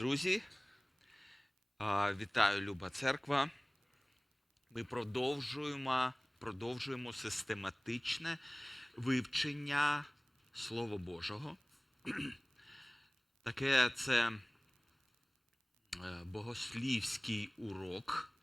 Друзі, вітаю Люба Церква. Ми продовжуємо, продовжуємо систематичне вивчення Слова Божого. Таке це е, богослівський урок.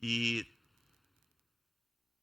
І,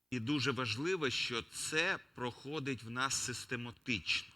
і дуже важливо, що це проходить в нас систематично.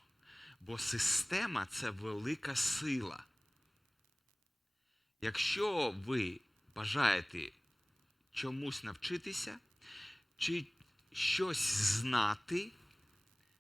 Бо система це велика сила. Якщо ви бажаєте чомусь навчитися, чи щось знати,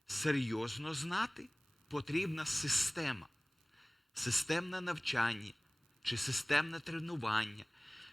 серйозно знати, потрібна система. Системне навчання, чи системне тренування,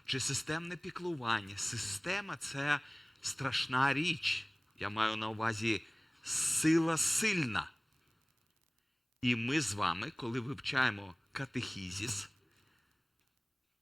чи системне піклування. Система це страшна річ. Я маю на увазі сила сильна. І ми з вами, коли вивчаємо катехізіс,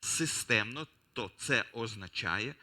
системно, то це означає,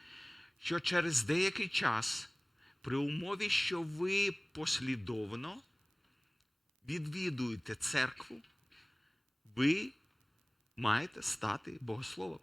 що через деякий час, при умові, що ви послідовно відвідуєте церкву, ви маєте стати богословом.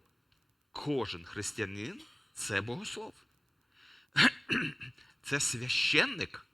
Кожен християнин це богослов. Це священник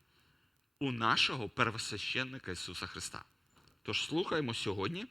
у нашого первосвященника Ісуса Христа. Тож слухаємо сьогодні.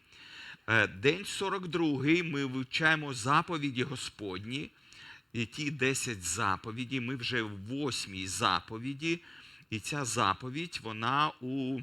Е, День 42 ми вивчаємо заповіді Господні. І ті 10 заповідей. Ми вже в восьмій заповіді. І ця заповідь, вона у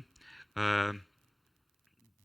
е,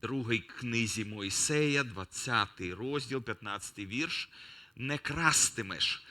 другій книзі Мойсея, 20 розділ, 15 вірш. Не крастимеш.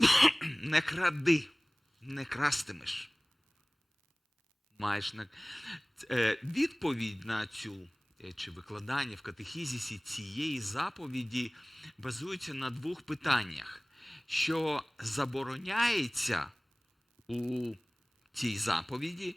Не кради, не крастимеш. Маєш на... Е, відповідь на цю чи викладання в катехізісі цієї заповіді базується на двох питаннях, що забороняється у цій заповіді,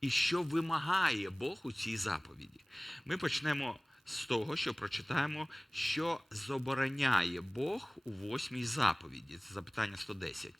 і що вимагає Бог у цій заповіді. Ми почнемо з того, що прочитаємо, що забороняє Бог у восьмій заповіді. Це запитання 110.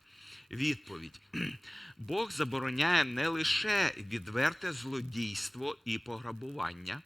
Відповідь. Бог забороняє не лише відверте злодійство і пограбування,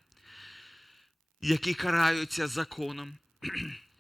які караються законом.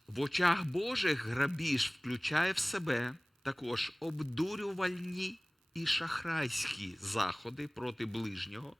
В очах Божих грабіж включає в себе також обдурювальні і шахрайські заходи проти ближнього,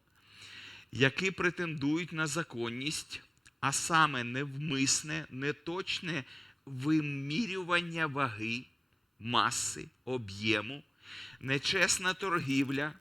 які претендують на законність, а саме невмисне, неточне вимірювання ваги, маси, об'єму, нечесна торгівля,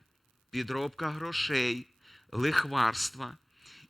підробка грошей, лихварства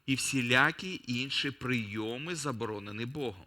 і всілякі інші прийоми, заборонені Богом.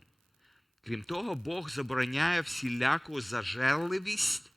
Крім того, Бог забороняє всіляку зажерливість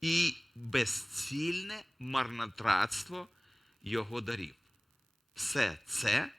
і безцільне марнотратство Його дарів. Все це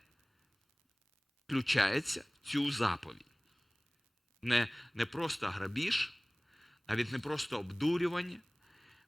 включається в цю заповідь. Не, не просто грабіж, навіть не просто обдурювання,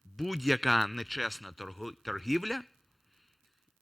будь-яка нечесна торгівля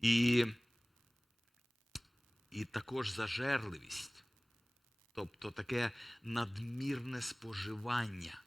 і, і також зажерливість. Тобто таке надмірне споживання,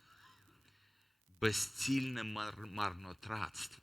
безцільне мар- марнотратство.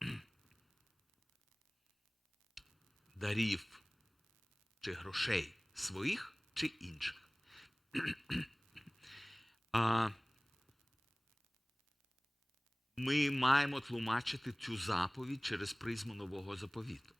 Дарів чи грошей своїх чи інших. А, ми маємо тлумачити цю заповідь через призму нового заповіту.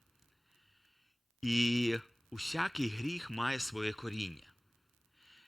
І усякий гріх має своє коріння.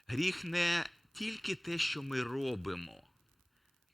Гріх не тільки те, що ми робимо,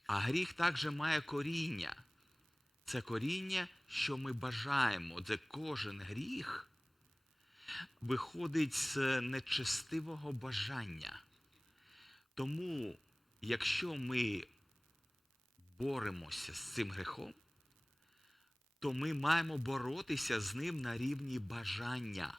а гріх також має коріння. Це коріння, що ми бажаємо. Це кожен гріх виходить з нечестивого бажання. Тому, якщо ми боремося з цим грехом, то ми маємо боротися з ним на рівні бажання.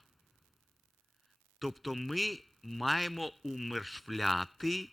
Тобто ми маємо умершвляти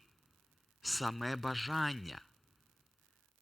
саме бажання,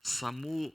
саму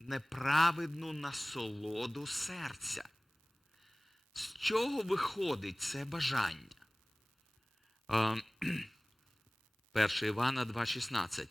неправедну насолоду серця. З чого виходить це бажання? Е, 1 Івана 2,16.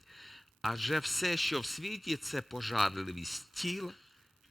Адже все, що в світі, це пожадливість тіла,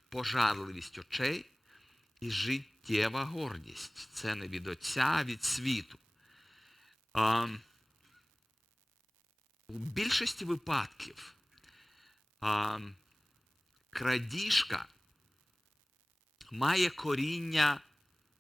пожадливість очей і життєва гордість. Це не від Отця, а від світу. А, у більшості випадків а, крадіжка має коріння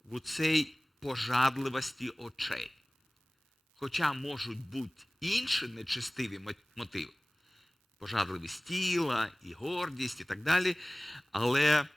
в цій пожадливості очей. Хоча можуть бути інші нечистиві мотиви, пожадливість тіла, і гордість, і так далі. Але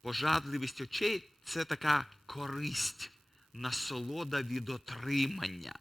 пожадливість очей це така користь, насолода від отримання.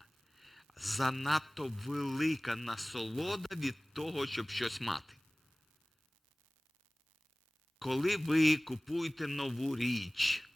Занадто велика насолода від того, щоб щось мати. Коли ви купуєте нову річ,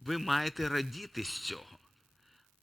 ви маєте радіти з цього.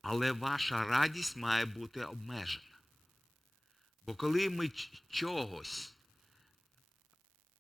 Але ваша радість має бути обмежена. Бо коли ми чогось,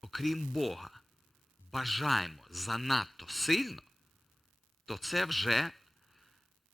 окрім Бога, бажаємо занадто сильно, то це вже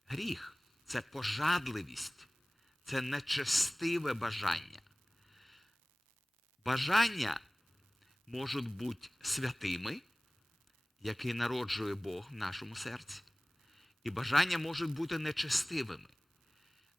гріх, це пожадливість, це нечестиве бажання. Бажання можуть бути святими, які народжує Бог в нашому серці. І бажання можуть бути нечестивими.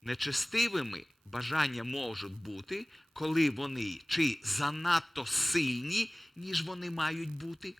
Нечестивими бажання можуть бути, коли вони чи занадто сильні, ніж вони мають бути,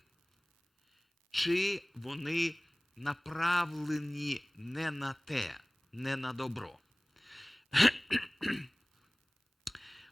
чи вони направлені не на те, не на добро.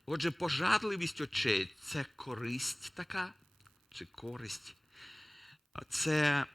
Отже, пожадливість очей це користь така, чи користь, це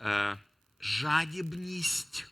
е, жадібність,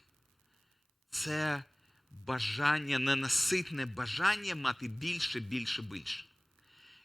це бажання, ненаситне бажання мати більше, більше, більше.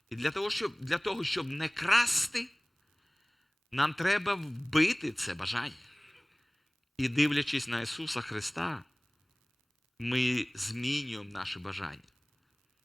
І для того, щоб, для того, щоб не красти, нам треба вбити це бажання. І дивлячись на Ісуса Христа, ми змінюємо наше бажання.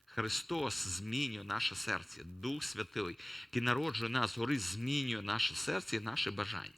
Христос змінює наше серце, Дух Святий, який народжує нас згори, змінює наше серце і наше бажання.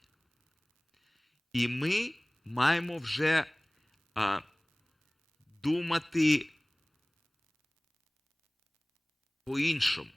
І ми маємо вже а, думати по-іншому.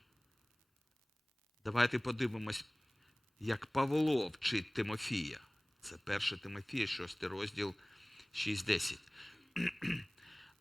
Давайте подивимось, як Павло вчить Тимофія. Це 1 Тимофія, 6 розділ 6.10.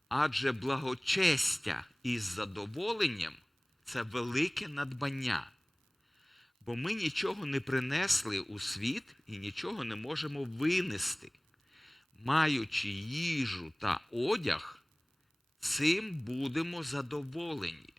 Адже благочестя із задоволенням це велике надбання. Бо ми нічого не принесли у світ і нічого не можемо винести. Маючи їжу та одяг, цим будемо задоволені.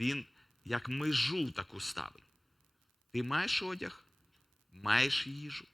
Він як межу таку ставить. Ти маєш одяг, маєш їжу.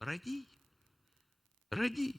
Радій. Радій.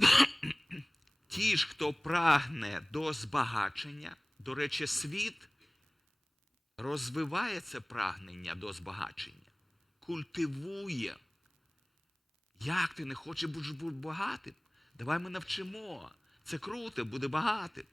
Ті ж, хто прагне до збагачення, до речі, світ розвиває це прагнення до збагачення, культивує. Як ти не хочеш бути багатим? Давай ми навчимо. Це круто, буде багатим.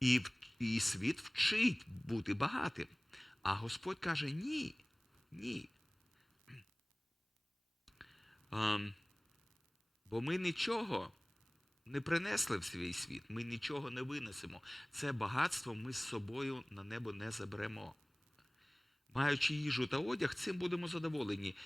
І, і світ вчить бути багатим. А Господь каже: ні, ні. Ем, бо ми нічого не принесли в свій світ, ми нічого не винесемо. Це багатство ми з собою на небо не заберемо. Маючи їжу та одяг, цим будемо задоволені.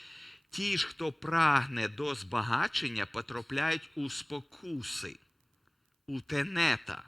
Ті ж, хто прагне до збагачення, потрапляють у спокуси, у тенета,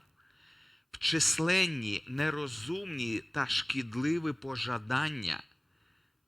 численні, нерозумні та шкідливі пожадання,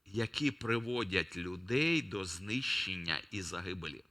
які приводять людей до знищення і загибелі.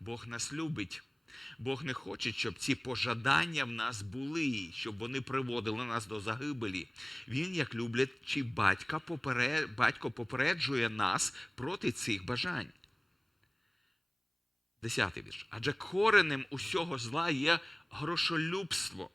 Бог нас любить. Бог не хоче, щоб ці пожадання в нас були, щоб вони приводили нас до загибелі. Він, як люблячий батька, попере... батько попереджує нас проти цих бажань. Десятий вірш. Адже коренем усього зла є грошолюбство,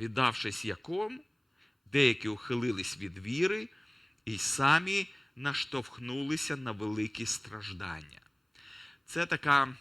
віддавшись якому, деякі ухилились від віри і самі наштовхнулися на великі страждання. Це така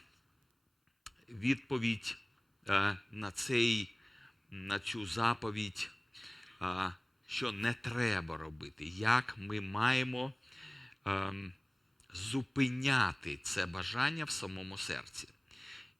відповідь е, на, цей, на цю заповідь, е, що не треба робити, як ми маємо ем, зупиняти це бажання в самому серці.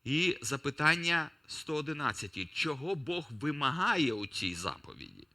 І запитання 111. Чого Бог вимагає у цій заповіді?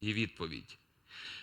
І відповідь.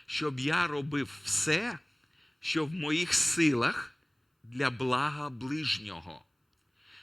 Щоб я робив все, що в моїх силах для блага ближнього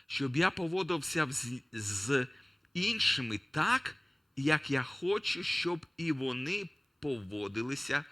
щоб я поводився з, іншими так, як я хочу, щоб і вони поводилися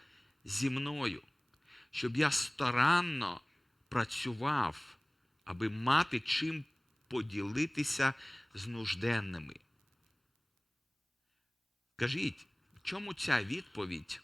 зі мною, щоб я старанно працював, аби мати чим поділитися з нужденними. Скажіть, в чому ця відповідь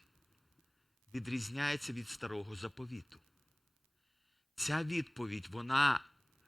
відрізняється від старого заповіту? Ця відповідь, вона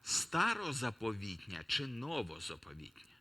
старозаповітня чи новозаповітня?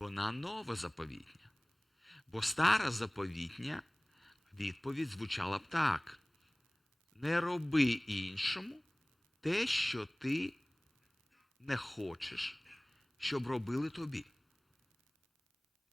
Вона новозаповітня. Бо стара заповітня відповідь звучала б так. Не роби іншому те, що ти не хочеш, щоб робили тобі.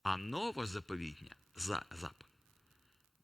А новозаповітня за- заповідь,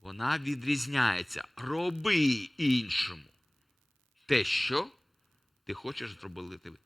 вона відрізняється. Роби іншому те, що ти хочеш зробили тобі.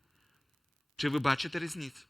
Чи ви бачите різницю?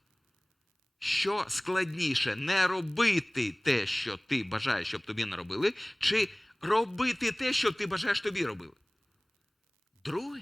Що складніше не робити те, що ти бажаєш, щоб тобі не робили, чи робити те, що ти бажаєш тобі робили? Друге,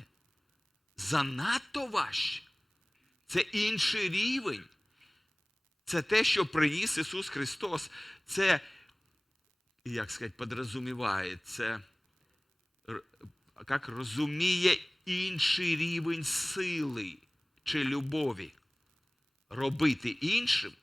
занадто важче. Це інший рівень. Це те, що приніс Ісус Христос. Це, як сказати, подрозуміває, це як розуміє інший рівень сили чи любові. Робити іншим,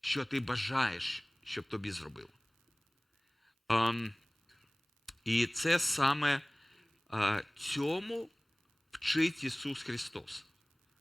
що ти бажаєш, щоб тобі зробили. Ем, і це саме цьому вчить Ісус Христос.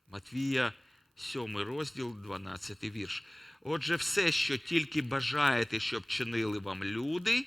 Матвія 7 розділ, 12 вірш. Отже, все, що тільки бажаєте, щоб чинили вам люди,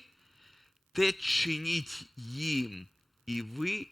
те чиніть їм і ви,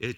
е,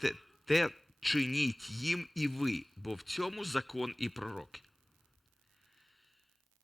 те, те чиніть їм і ви, бо в цьому закон і пророки.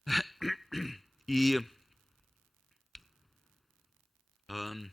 І ем,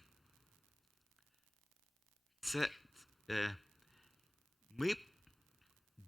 це е, ми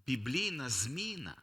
біблійна зміна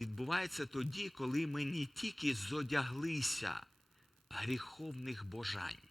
відбувається тоді, коли ми не тільки зодяглися гріховних бажань,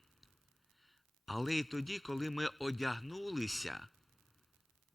але й тоді, коли ми одягнулися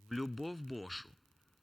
в любов Божу,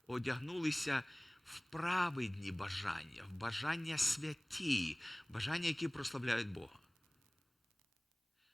одягнулися в праведні бажання, в бажання святі, бажання, які прославляють Бога.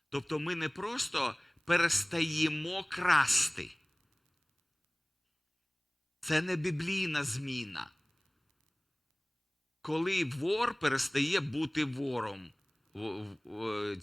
Тобто ми не просто перестаємо красти. Це не біблійна зміна. Коли вор перестає бути вором,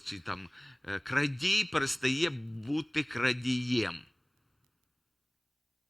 чи там е, крадій перестає бути крадієм.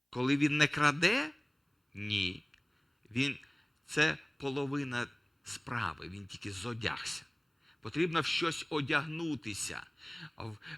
Коли він не краде, ні. Він, це половина справи, він тільки зодягся. Потрібно в щось одягнутися.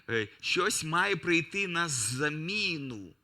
Е, Щось має прийти на заміну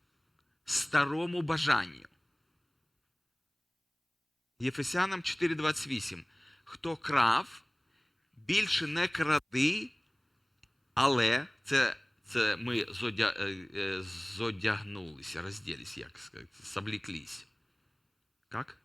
старому бажанню. Єфесянам 4:28. Хто крав, більше не кради, але це, це ми зодя, е, е, зодягнулися, розділись, як сказати, собліклись. Як?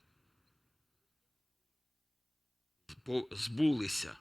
Збулися.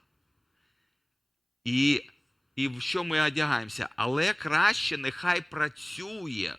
І, і в що ми одягаємося? Але краще нехай працює,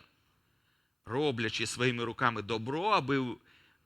роблячи своїми руками добро, аби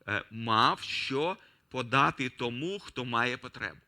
е, мав що подати тому, хто має потребу.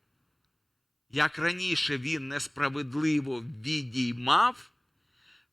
Як раніше він несправедливо відіймав,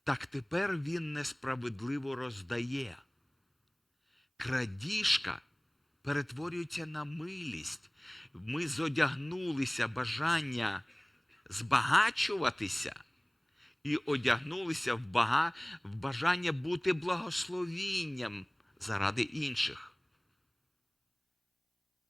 так тепер він несправедливо роздає. Крадіжка перетворюється на милість. Ми зодягнулися бажання збагачуватися і одягнулися в, бага... в бажання бути благословінням заради інших.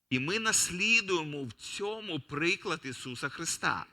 І ми наслідуємо в цьому приклад Ісуса Христа.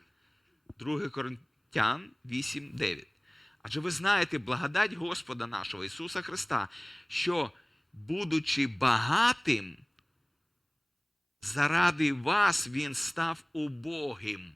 2 Коринтян 8, 9. Адже ви знаєте благодать Господа нашого Ісуса Христа, що, будучи багатим, заради вас Він став убогим,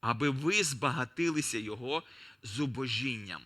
аби ви збагатилися Його зубожінням.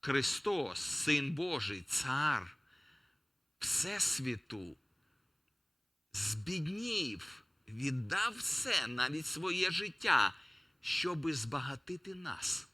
Христос, Син Божий, Цар Всесвіту, збіднів, віддав все, навіть своє життя, щоби збагатити нас.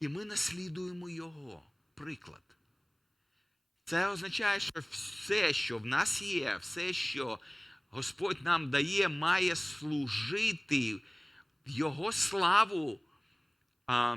І ми наслідуємо Його приклад. Це означає, що все, що в нас є, все, що Господь нам дає, має служити Його славу. А,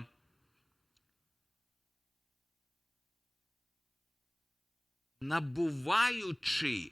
набуваючи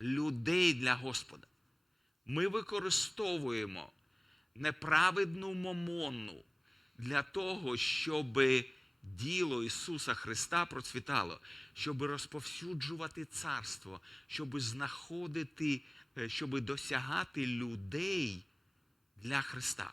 людей для Господа. Ми використовуємо неправедну мамонну для того, щоб діло Ісуса Христа процвітало, щоб розповсюджувати царство, щоб знаходити, е, щоб досягати людей для Христа,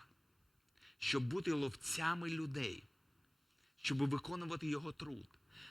щоб бути ловцями людей, щоб виконувати Його труд.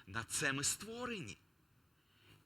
На це ми створені.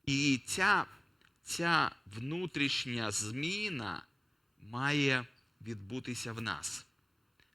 І ця, ця внутрішня зміна має відбутися в нас,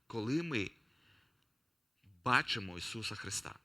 коли ми бачимо Ісуса Христа.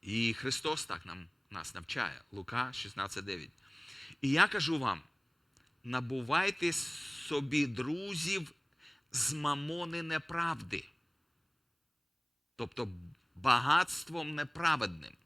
І Христос так нам, нас навчає. Лука 16.9. І я кажу вам: набувайте собі друзів з мамони неправди. Тобто багатством неправедним.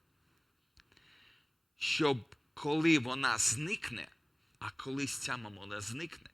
Щоб коли вона зникне, а колись ця мамона зникне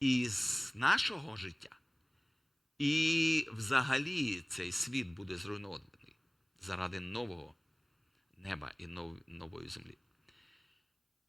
із нашого життя, і взагалі цей світ буде зруйнований заради нового неба і нової землі.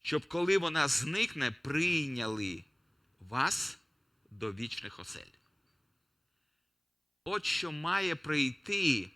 Щоб коли вона зникне, прийняли вас до вічних осель. От що має прийти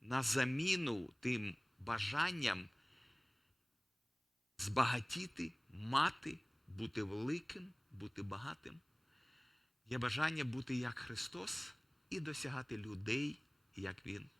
на заміну тим бажанням збагатіти, мати, бути великим, бути багатим. Є бажання бути як Христос і досягати людей, як Він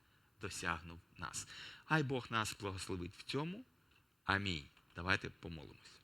досягнув нас. Хай Бог нас благословить в цьому. Амінь. Давайте помолимось.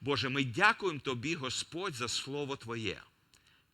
Боже, ми дякуємо Тобі, Господь, за Слово Твоє.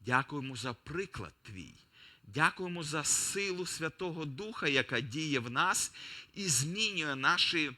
Дякуємо за приклад Твій. Дякуємо за силу Святого Духа, яка діє в нас і змінює наші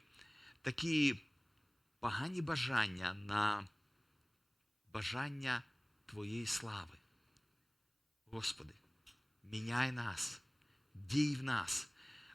такі погані бажання на бажання Твоєї слави. Господи, міняй нас, дій в нас,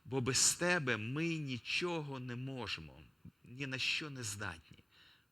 бо без Тебе ми нічого не можемо, ні на що не здатні.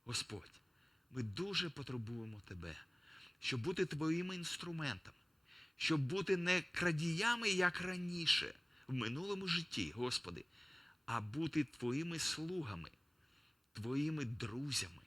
Господь, ми дуже потребуємо Тебе, щоб бути Твоїми інструментами, щоб бути не крадіями, як раніше, в минулому житті, Господи, а бути Твоїми слугами, Твоїми друзями,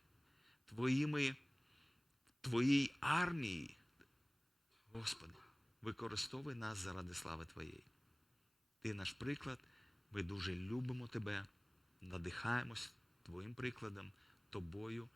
Твоїми, Твоїй армії. Господи, використовуй нас заради слави Твоєї. Ти наш приклад, ми дуже любимо Тебе, надихаємось Твоїм прикладом, Тобою.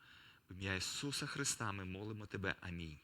В ім'я Ісуса Христа ми молимо Тебе. Амінь.